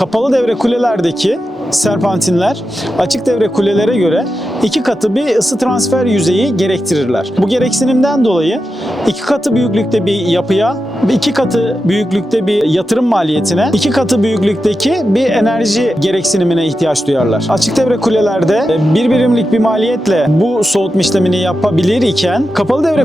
Kapalı devre kulelerdeki serpantinler açık devre kulelere göre iki katı bir ısı transfer yüzeyi gerektirirler. Bu gereksinimden dolayı iki katı büyüklükte bir yapıya, iki katı büyüklükte bir yatırım maliyetine, iki katı büyüklükteki bir enerji gereksinimine ihtiyaç duyarlar. Açık devre kulelerde bir birimlik bir maliyetle bu soğutma işlemini yapabilir iken kapalı devre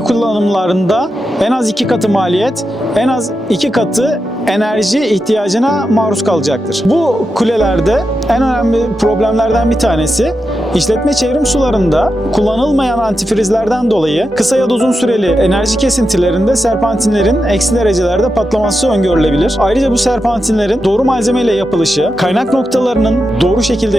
kullanımlarında en az iki katı maliyet, en az iki katı enerji ihtiyacına maruz kalacaktır. Bu kulelerde en önemli problemlerden bir tanesi işletme çevrim sularında kullanılmayan antifrizlerden dolayı kısa ya da uzun süreli enerji kesintilerinde serpantinlerin eksi derecelerde patlaması öngörülebilir. Ayrıca bu serpantinlerin doğru malzemeyle yapılışı, kaynak noktalarının doğru şekilde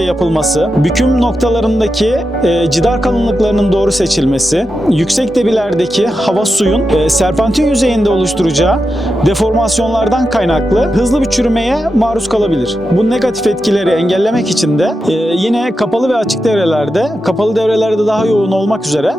yapılması, büküm noktalarındaki e, cidar kalınlıklarının doğru seçilmesi, yüksek debilerdeki hava suyun e, serpantin yüzeyinde oluşturacağı deformasyonlardan kaynaklı hızlı bir çürümeye maruz kalabilir. Bu negatif etkileri engellemek için de e, yine kapalı ve açık devrelerde, kapalı devrelerde daha yoğun olmak üzere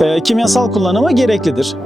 e, kimyasal kullanımı gereklidir.